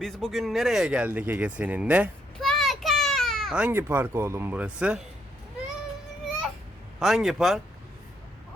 Biz bugün nereye geldik Ege seninle? Parka. Hangi park oğlum burası? Hangi park?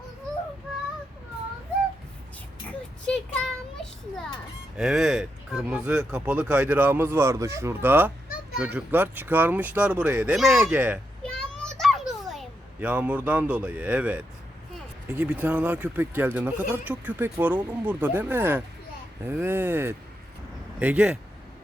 uzun park oldu. Çık- Çıkarmışlar. Evet, kırmızı kapalı kaydırağımız vardı şurada. Çocuklar çıkarmışlar buraya değil mi Ege? Yağmurdan dolayı mı? Yağmurdan dolayı evet. Ege bir tane daha köpek geldi. Ne kadar çok köpek var oğlum burada değil mi? Evet. Ege,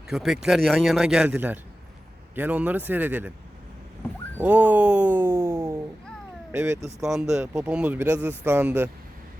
köpekler yan yana geldiler. Gel onları seyredelim. Oo! Evet ıslandı. Popomuz biraz ıslandı.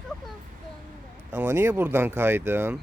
Çok ıslandı. Ama niye buradan kaydın?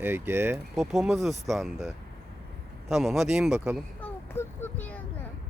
Ege, popomuz ıslandı. Tamam hadi in bakalım. Ama.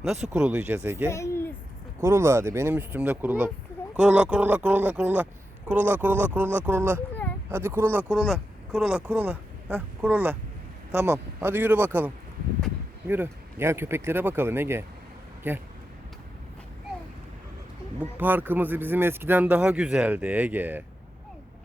Nasıl kurulayacağız Ege? Senin Kurula hadi benim üstümde kurula. Kurula kurula kurula kurula. Kurula kurula kurula kurula. Hadi kurula kurula. Kurula kurula. Heh kurula. Tamam. Hadi yürü bakalım. Yürü. Gel köpeklere bakalım Ege. Gel. Bu parkımız bizim eskiden daha güzeldi Ege.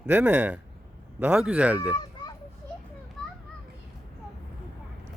Değil mi? Daha güzeldi.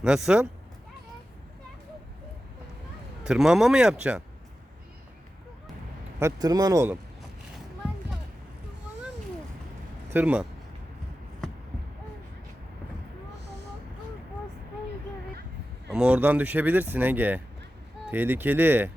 Nasıl? Tırmanma mı yapacaksın? Hadi tırman oğlum. Tırman. Ama oradan düşebilirsin Ege. Tehlikeli.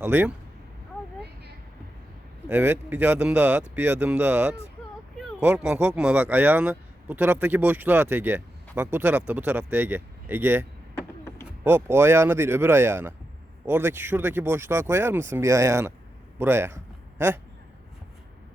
Alayım. Evet bir adım daha at. Bir adım daha at. Korkma korkma bak ayağını bu taraftaki boşluğa at Ege. Bak bu tarafta bu tarafta Ege. Ege. Hop o ayağını değil öbür ayağını. Oradaki şuradaki boşluğa koyar mısın bir ayağını? Buraya. Heh.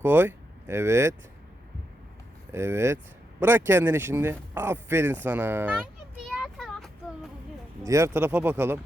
Koy. Evet. Evet. Bırak kendini şimdi. Aferin sana. Oluyor. Diğer tarafa bakalım.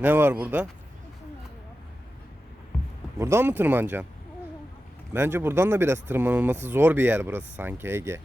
Ne var burada? Buradan mı tırmanacaksın? Bence buradan da biraz tırmanılması zor bir yer burası sanki Ege.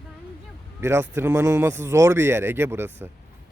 Biraz tırmanılması zor bir yer Ege burası.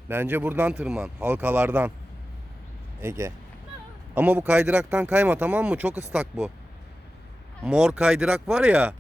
Bence buradan tırman. Halkalardan. Ege. Ama bu kaydıraktan kayma tamam mı? Çok ıslak bu. Mor kaydırak var ya.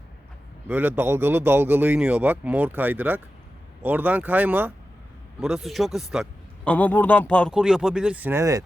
Böyle dalgalı dalgalı iniyor bak. Mor kaydırak. Oradan kayma. Burası çok ıslak. Ama buradan parkur yapabilirsin evet.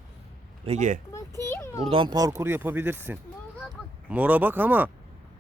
Ege. bakayım mı? Buradan parkur yapabilirsin. Burada bak. Mora bak ama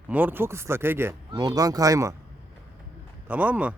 mor çok ıslak Ege. Mordan kayma. Tamam mı?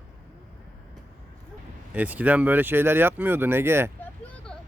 Eskiden böyle şeyler yapmıyordun Ege. Yapıyordu.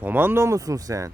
Komando musun sen?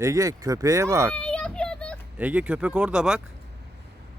Ege köpeğe bak. Ee, yapıyorduk. Ege köpek orada bak.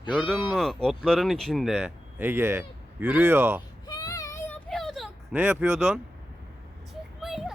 Gördün mü? Otların içinde. Ege yürüyor. Ne yapıyordun? Çıkmayı.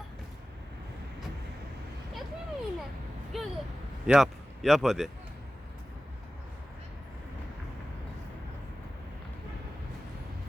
Yapayım mı yine? Gözü. Yap. Yap hadi.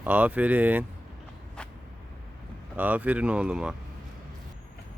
Aferin. Aferin oğluma.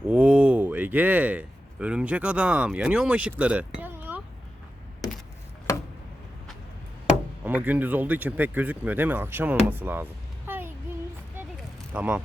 Oo Ege. Örümcek adam. Yanıyor mu ışıkları? Yanıyor. Ama gündüz olduğu için pek gözükmüyor değil mi? Akşam olması lazım. Tamam.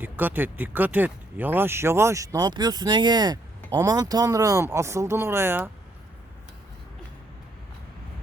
Dikkat et, dikkat et. Yavaş, yavaş. Ne yapıyorsun Ege? Aman tanrım, asıldın oraya.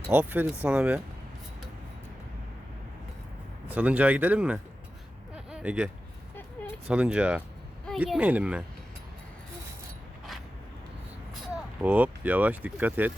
Aferin sana be. Salıncağa gidelim mi? Ege. Salıncağa. Gitmeyelim mi? Hop, yavaş dikkat et.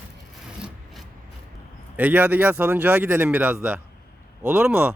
Ege hadi gel salıncağa gidelim biraz da. Olur mu?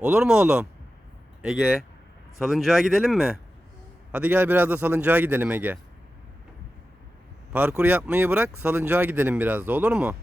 Olur mu oğlum? Ege, salıncağa gidelim mi? Hadi gel biraz da salıncağa gidelim Ege. Parkur yapmayı bırak, salıncağa gidelim biraz da olur mu?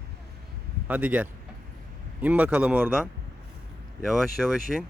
Hadi gel. İn bakalım oradan. Yavaş yavaş in.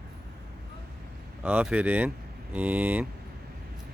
Aferin. İn.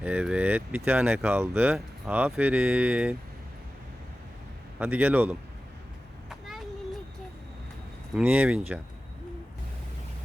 Evet, bir tane kaldı. Aferin. Hadi gel oğlum. Ben Niye bineceksin?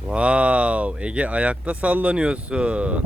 Wow, Ege ayakta sallanıyorsun.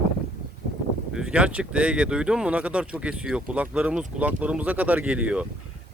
Rüzgar çıktı Ege duydun mu? Ne kadar çok esiyor. Kulaklarımız kulaklarımıza kadar geliyor.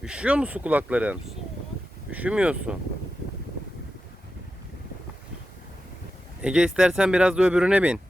Üşüyor musun kulakların? Üşümüyorsun. Ege istersen biraz da öbürüne bin.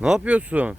Ne yapıyorsun?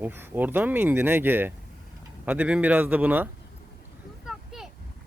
Of oradan mı indin Ege? Hadi bin biraz da buna.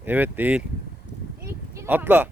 Evet değil. Atla.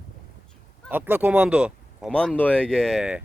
Atla komando. Komando Ege.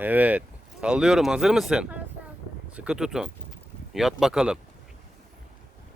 Evet. Sallıyorum. Hazır mısın? Sıkı tutun. Yat bakalım.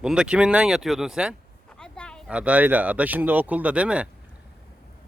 Bunda kiminden yatıyordun sen? Adayla. Adayla. Ada şimdi okulda değil mi?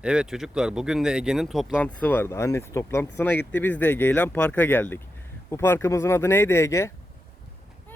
Evet çocuklar bugün de Ege'nin toplantısı vardı. Annesi toplantısına gitti. Biz de Ege ile parka geldik. Bu parkımızın adı neydi Ege? Hmm,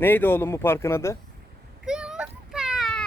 Neydi oğlum bu parkın adı?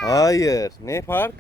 Hayır. Ne park?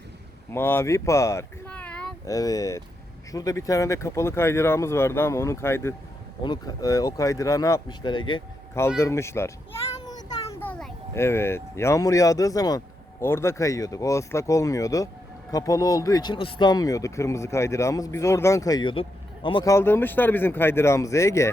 Mavi Park. Mavi. Evet. Şurada bir tane de kapalı kaydırağımız vardı ama onun kaydı onu e, o kaydırağı ne yapmışlar Ege? Kaldırmışlar. Yağmurdan dolayı. Evet. Yağmur yağdığı zaman orada kayıyorduk. O ıslak olmuyordu. Kapalı olduğu için ıslanmıyordu kırmızı kaydırağımız. Biz oradan kayıyorduk. Ama kaldırmışlar bizim kaydırağımızı Ege.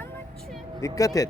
Dikkat et.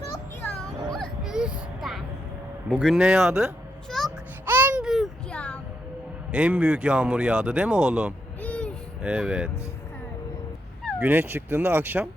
çok yağmur üstten. Bugün ne yağdı? En büyük yağmur. En büyük yağmur yağdı değil mi oğlum? Evet. Güneş çıktığında akşam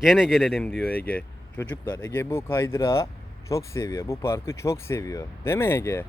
gene gelelim diyor Ege. Çocuklar Ege bu kaydırağı çok seviyor. Bu parkı çok seviyor. Değil mi Ege?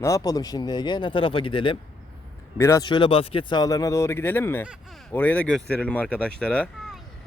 Ne yapalım şimdi Ege? Ne tarafa gidelim? Biraz şöyle basket sahalarına doğru gidelim mi? Orayı da gösterelim arkadaşlara.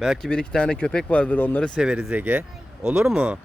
Belki bir iki tane köpek vardır onları severiz Ege. Olur mu?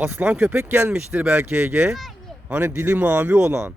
Aslan köpek gelmiştir belki Ege. Hayır. Hani dili mavi olan.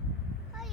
Hayır.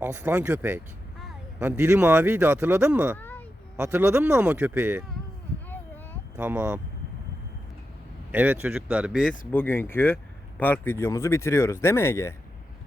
Aslan köpek. Hayır. Lan dili maviydi hatırladın mı? Hayır. Hatırladın mı ama köpeği? Evet. Tamam. Evet çocuklar biz bugünkü park videomuzu bitiriyoruz değil mi Ege?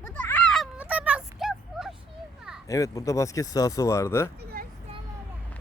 Bu da, aa, bu da basketbol şeyi var. Evet burada basket sahası vardı.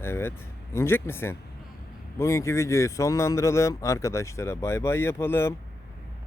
Evet. İnecek misin? Bugünkü videoyu sonlandıralım. Arkadaşlara bay bay yapalım.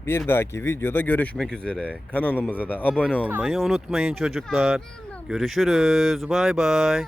Bir dahaki videoda görüşmek üzere. Kanalımıza da abone olmayı unutmayın çocuklar. Görüşürüz. Bay bay.